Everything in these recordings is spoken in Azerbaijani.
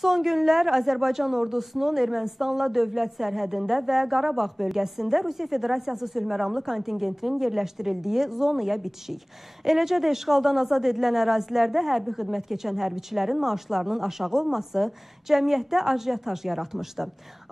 Son günlər Azərbaycan ordusunun Ermənistanla dövlət sərhədində və Qarabağ bölgəsində Rusiya Federasiyası sülhməramlı kontingentinin yerləşdirildiyi zonaya bitişik. Eləcə də işğaldan azad edilən ərazilərdə hərbi xidmət keçən hərbiçilərin maaşlarının aşağı olması cəmiyyətdə ajiotaj yaratmışdı.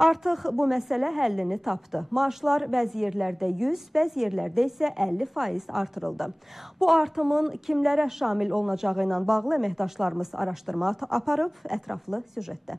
Artıq bu məsələ həllini tapdı. Maaşlar bəzi yerlərdə 100, bəzi yerlərdə isə 50% artırıldı. Bu artımın kimlərə şamil olunacağı ilə bağlı əməkdaşlarımız araşdırma aparıb, ətraflı süjetdə.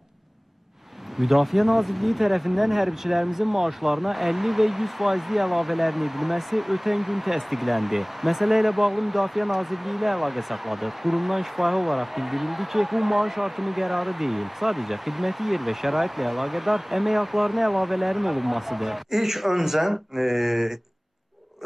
Müdafiə Nazirliyi tərəfindən hərbiçilərimizin maaşlarına 50 və 100 faizli əlavələrin edilməsi ötən gün təsdiqləndi. Məsələ ilə bağlı Müdafiə Nazirliyi ilə əlaqə saxladıq. Qurumdan şifahi olaraq bildirildi ki, bu maaş artımı qərarı deyil, sadəcə xidməti yer və şəraitlə əlaqədar əmək haqlarına əlavələrin olunmasıdır. İlk öncən e,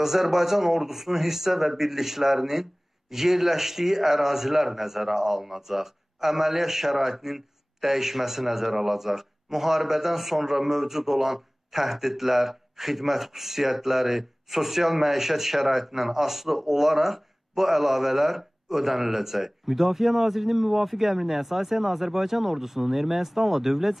Azərbaycan ordusunun hissə və birliklərinin yerləşdiyi ərazilər nəzərə alınacaq. Əməliyyat şəraitinin dəyişməsi nəzərə alacaq. Müharibədən sonra mövcud olan təhdidlər, xidmət xüsusiyyətləri, sosial məişət şəraitindən asılı olaraq bu əlavələr ödəniləcək. Müdafiə Nazirinin müvafiq əmrinə əsasən Azərbaycan ordusunun Ermənistanla dövlət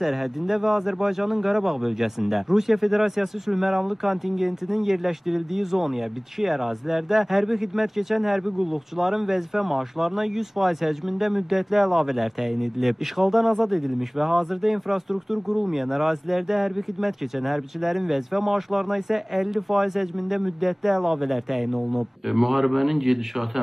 sərhədində və Azərbaycanın Qarabağ bölgəsində Rusiya Federasiyası sülhməramlı kontingentinin yerləşdirildiyi zonaya bitişik ərazilərdə hərbi xidmət keçən hərbi qulluqçuların vəzifə maaşlarına 100% həcmində müddətli əlavələr təyin edilib. İşğaldan azad edilmiş və hazırda infrastruktur qurulmayan ərazilərdə hərbi xidmət keçən hərbiçilərin vəzifə maaşlarına isə 50% həcmində müddətli əlavələr təyin olunub. E, müharibənin gedişatı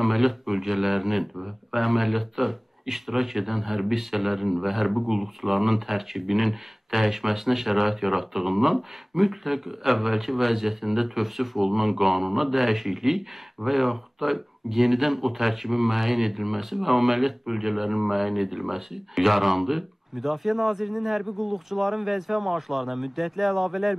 əməliyyat bölgələri hissələrinin və əməliyyatda iştirak edən hərbi hissələrin və hərbi qulluqçularının tərkibinin dəyişməsinə şərait yaratdığından mütləq əvvəlki vəziyyətində tövsif olunan qanuna dəyişiklik və yaxud da yenidən o tərkibin müəyyən edilməsi və əməliyyat bölgələrinin müəyyən edilməsi yarandı. Müdafiə Nazirinin hərbi qulluqçuların vəzifə maaşlarına müddətli əlavələr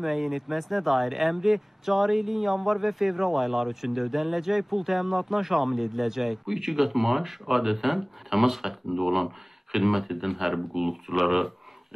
müəyyən etməsinə dair əmri cari ilin yanvar və fevral ayları üçün də ödəniləcək pul təminatına şamil ediləcək. Bu iki qat maaş adətən təmas xəttində olan xidmət edən hərbi qulluqçulara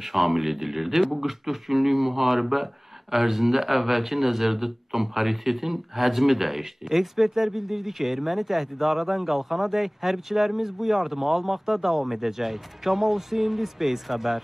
şamil edilirdi. Bu 44 günlük müharibə ərzində əvvəlki nəzərdə tutan paritetin həcmi dəyişdi. Ekspertlər bildirdi ki, erməni təhdidi aradan qalxana dək hərbiçilərimiz bu yardımı almaqda davam edəcək. Kamal Hüseynli Space xəbər.